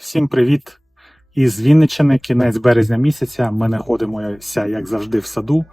Всім привіт із Вінниччини, кінець березня місяця. Ми знаходимося, як завжди, в саду.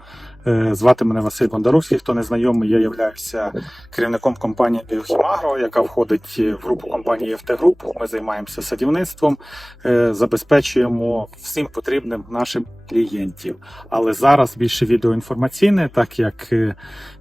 Е, Звати мене Василь Бондаровський. Хто не знайомий, я являюся керівником компанії Біохімагро, яка входить в групу компанії ФТ Груп. Ми займаємося садівництвом, е, забезпечуємо всім потрібним нашим клієнтів. Але зараз більше відеоінформаційне, так як е,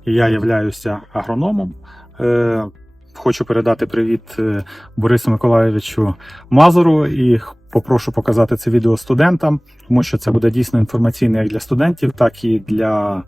я являюся агрономом. Хочу передати привіт е, Борису Миколаєвичу Мазуру і попрошу показати це відео студентам, тому що це буде дійсно інформаційне як для студентів, так і для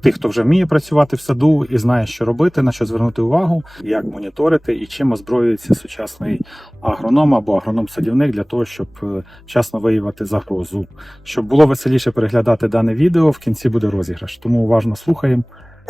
тих, хто вже вміє працювати в саду і знає, що робити, на що звернути увагу, як моніторити і чим озброюється сучасний агроном або агроном-садівник для того, щоб е, вчасно виявити загрозу. Щоб було веселіше переглядати дане відео, в кінці буде розіграш. Тому уважно слухаємо.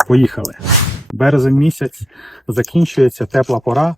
Поїхали. Березень місяць закінчується тепла пора.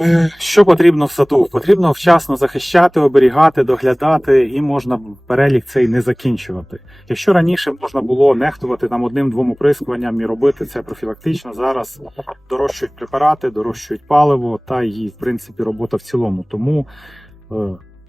Е, Що потрібно в саду? Потрібно вчасно захищати, оберігати, доглядати, і можна перелік цей не закінчувати. Якщо раніше можна було нехтувати там одним-двом оприскуванням і робити це профілактично, зараз дорожчують препарати, дорожчують паливо та і, в принципі, робота в цілому. Тому е,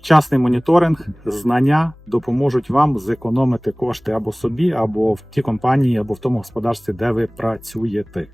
Вчасний моніторинг, знання допоможуть вам зекономити кошти або собі, або в тій компанії, або в тому господарстві, де ви працюєте.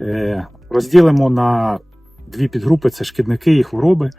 Е, Розділимо на дві підгрупи: це шкідники і хвороби.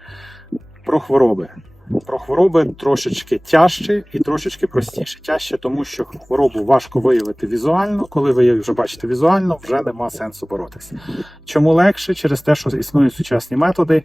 Про хвороби. Про хвороби трошечки тяжче і трошечки простіше. Тяжче, тому що хворобу важко виявити візуально. Коли ви її вже бачите візуально, вже нема сенсу боротися. Чому легше? Через те, що існують сучасні методи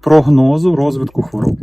прогнозу розвитку хвороб.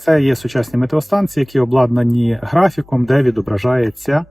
Це є сучасні метеостанції, які обладнані графіком, де відображається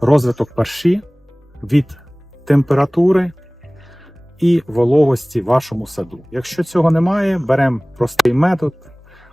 розвиток парші від температури і вологості в вашому саду. Якщо цього немає, беремо простий метод,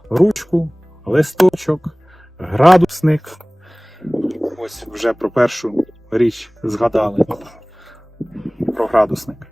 ручку, листочок, градусник. Ось вже про першу річ згадали про градусник.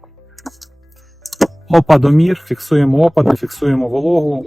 Опадомір, фіксуємо опади, фіксуємо вологу.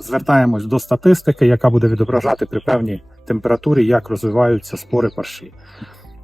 Звертаємось до статистики, яка буде відображати при певній температурі, як розвиваються спори парші.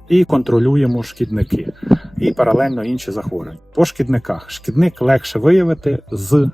І контролюємо шкідники, і паралельно інші захворювання. По шкідниках шкідник легше виявити з,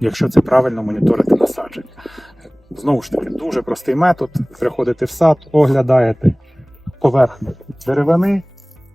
якщо це правильно моніторити насадження. Знову ж таки, дуже простий метод. Приходите в сад, оглядаєте поверхню деревини,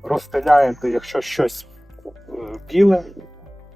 розстеляєте, якщо щось е, біле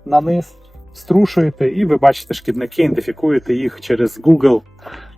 на низ, струшуєте, і ви бачите шкідники, ідентифікуєте їх через Google.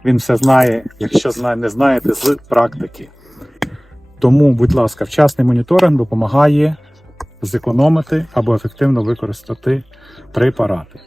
Він все знає, якщо не знаєте, з практики. Тому, будь ласка, вчасний моніторинг допомагає зекономити або ефективно використати препарати.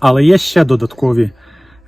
Але є ще додаткові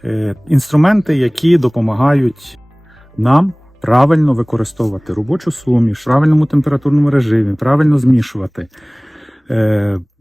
е, інструменти, які допомагають нам правильно використовувати робочу суміш, правильному температурному режимі, правильно змішувати,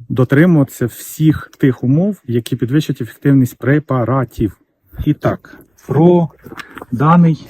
дотримуватися всіх тих умов, які підвищать ефективність препаратів. І так, про даний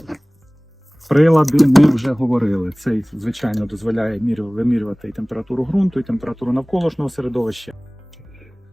прилад ми вже говорили. Цей, звичайно, дозволяє вимірювати і температуру ґрунту, і температуру навколишнього середовища.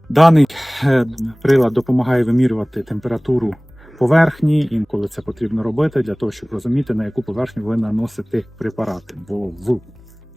Даний е, прилад допомагає вимірювати температуру поверхні, інколи це потрібно робити для того, щоб розуміти, на яку поверхню ви наносите препарати. Бо в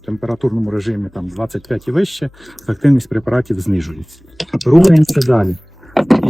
температурному режимі там 25 і вище ефективність препаратів знижується. Рухаємося далі.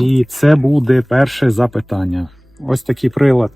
І це буде перше запитання. Ось такий прилад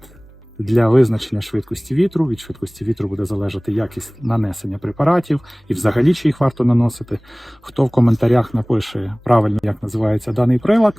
для визначення швидкості вітру. Від швидкості вітру буде залежати якість нанесення препаратів і взагалі чи їх варто наносити. Хто в коментарях напише правильно, як називається даний прилад,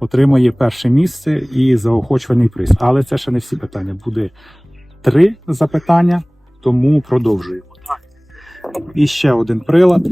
отримує перше місце і заохочуваний приз. Але це ще не всі питання. Буде три запитання, тому продовжуємо. І ще один прилад,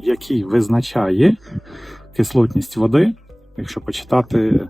який визначає кислотність води. Якщо почитати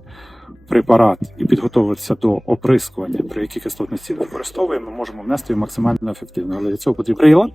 препарат і підготуватися до оприскування, при якій кислотності використовуємо, ми можемо внести його максимально ефективно. Але для цього потрібен прилад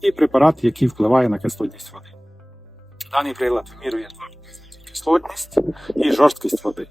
і препарат, який впливає на кислотність води. Даний прилад вимірює кислотність і жорсткість води.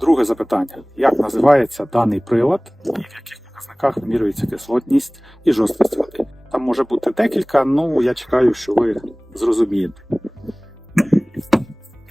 Друге запитання: як називається даний прилад і в яких показниках вимірюється кислотність і жорсткість води? Там може бути декілька, ну я чекаю, що ви зрозумієте.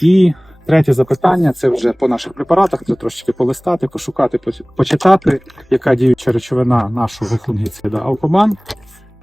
І третє запитання це вже по наших препаратах. Це трошечки полистати, пошукати, почитати, яка діюча речовина нашого фунгіцида Алкоман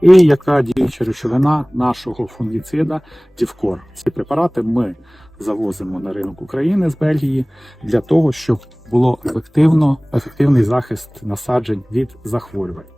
і яка діюча речовина нашого фунгіцида Дівкор. Ці препарати ми завозимо на ринок України з Бельгії для того, щоб було ефективно, ефективний захист насаджень від захворювань.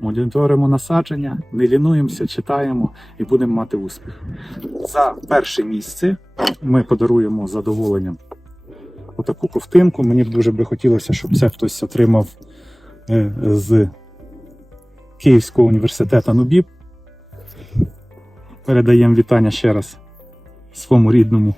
Моніторимо насадження, не лінуємося, читаємо і будемо мати успіх. За перше місце ми подаруємо з задоволенням отаку ковтинку. Мені б дуже би хотілося, щоб це хтось отримав е, з Київського університету НУБІП. Передаємо вітання ще раз своєму рідному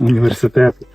університету.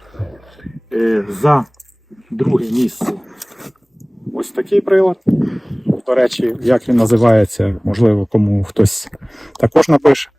Е, За друге місце ось такий прилад. До речі, як він називається, можливо, кому хтось також напише.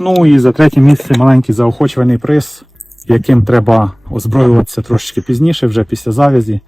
Ну і за третє місце маленький заохочувальний приз, яким треба озброюватися трошечки пізніше, вже після завязі,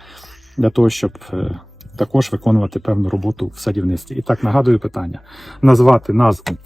для того, щоб е, також виконувати певну роботу в садівництві. І так нагадую питання: назвати назву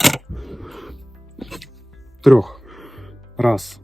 трьох. Раз,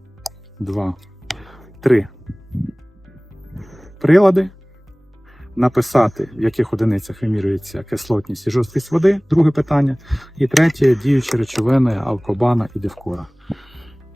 два, три прилади. Написати, в яких одиницях вимірюється кислотність і жорсткість води, друге питання. І третє діючі речовини алкобана і девкора.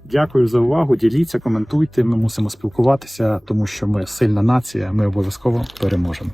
Дякую за увагу. Діліться, коментуйте. Ми мусимо спілкуватися, тому що ми сильна нація. Ми обов'язково переможемо.